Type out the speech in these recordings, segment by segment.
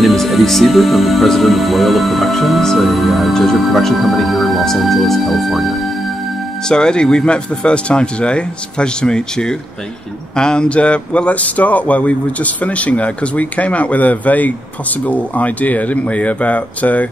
my name is Eddie Siebert. I'm the president of Loyola Productions, a uh, Jesuit production company here in Los Angeles, California. So, Eddie, we've met for the first time today. It's a pleasure to meet you. Thank you. And, uh, well, let's start where we were just finishing there, because we came out with a vague possible idea, didn't we, about uh,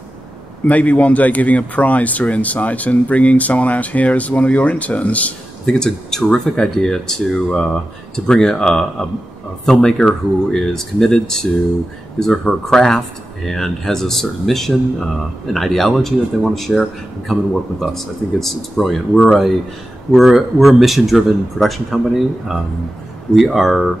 maybe one day giving a prize through Insight and bringing someone out here as one of your interns. I think it's a terrific idea to uh, to bring a, a, a, filmmaker who is committed to his or her craft and has a certain mission, uh, an ideology that they want to share, and come and work with us. I think it's it's brilliant. We're a we're we're a mission driven production company. Um, we are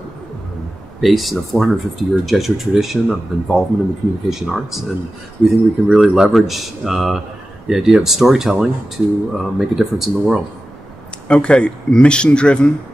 um, based in a 450 year Jesuit tradition of involvement in the communication arts, and we think we can really leverage uh, the idea of storytelling to uh, make a difference in the world okay, mission driven,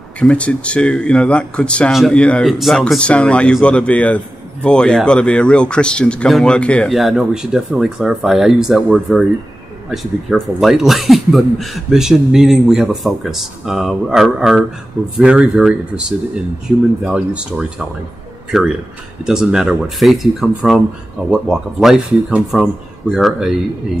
committed to, you know, that could sound, you know, that could sound like you've got to be a boy, yeah. you've got to be a real Christian to come no, and work no, here. Yeah, no, we should definitely clarify. I use that word very, I should be careful, lightly, but mission meaning we have a focus. Uh, our, our, we're very, very interested in human value storytelling, period. It doesn't matter what faith you come from, uh, what walk of life you come from. We are a, a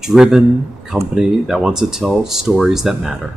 driven company that wants to tell stories that matter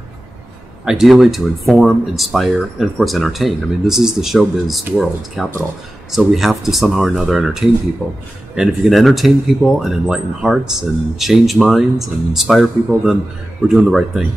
ideally to inform, inspire, and of course entertain. I mean, this is the showbiz world capital. So we have to somehow or another entertain people. And if you can entertain people and enlighten hearts and change minds and inspire people, then we're doing the right thing.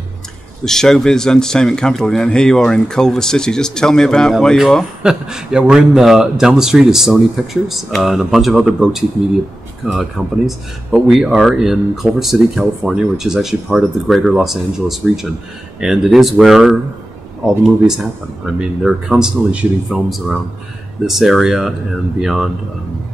The showbiz entertainment capital, and here you are in Culver City. Just tell me oh, about oh, yeah, where you are. yeah, we're in uh, down the street is Sony Pictures uh, and a bunch of other boutique media uh, companies, but we are in Culver City, California, which is actually part of the greater Los Angeles region. And it is where all the movies happen. I mean, they're constantly shooting films around this area and beyond. Um,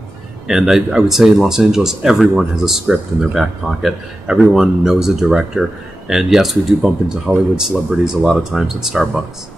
and I, I, would say in Los Angeles, everyone has a script in their back pocket. Everyone knows a director. And yes, we do bump into Hollywood celebrities a lot of times at Starbucks.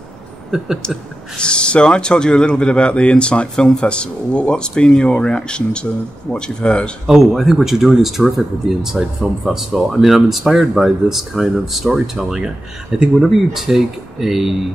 so I've told you a little bit about the Insight Film Festival. What's been your reaction to what you've heard? Oh, I think what you're doing is terrific with the Insight Film Festival. I mean, I'm inspired by this kind of storytelling. I, think whenever you take a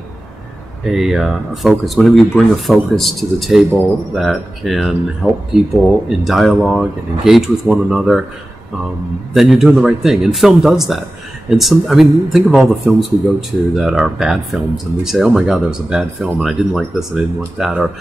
a, uh, a, focus, whenever you bring a focus to the table that can help people in dialogue and engage with one another, um, then you're doing the right thing. And film does that. And some, I mean, think of all the films we go to that are bad films, and we say, "Oh my God, that was a bad film, and I didn't like this, and I didn't like that," or,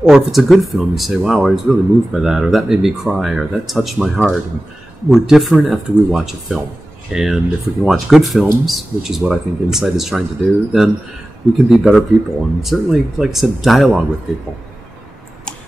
or if it's a good film, you say, "Wow, I was really moved by that," or "That made me cry," or "That touched my heart." And we're different after we watch a film, and if we can watch good films, which is what I think Insight is trying to do, then we can be better people, and certainly, like I said, dialogue with people.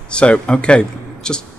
So, okay,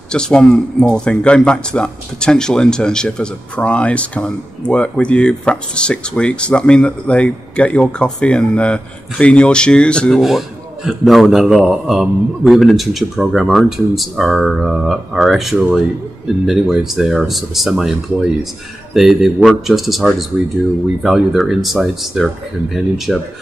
just one more thing. Going back to that potential internship as a prize, come and work with you, perhaps for six weeks. Does that mean that they get your coffee and uh, clean your shoes? no, not at all. Um, we have an internship program. Our interns are uh, are actually, in many ways, they are sort of semi-employees. They they work just as hard as we do. We value their insights, their companionship,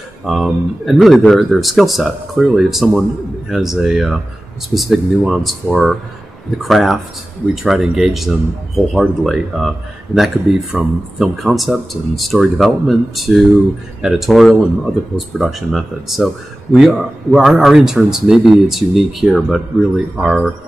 um, and really their their skill set. Clearly, if someone has a uh, specific nuance for the craft, we try to engage them wholeheartedly. Uh, and that could be from film concept and story development to editorial and other post production methods. So we are, our, our, interns, maybe it's unique here, but really are,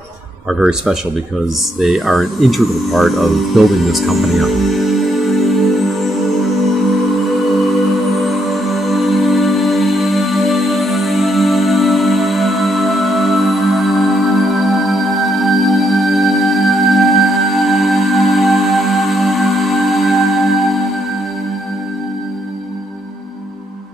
are very special because they are an integral part of building this company up.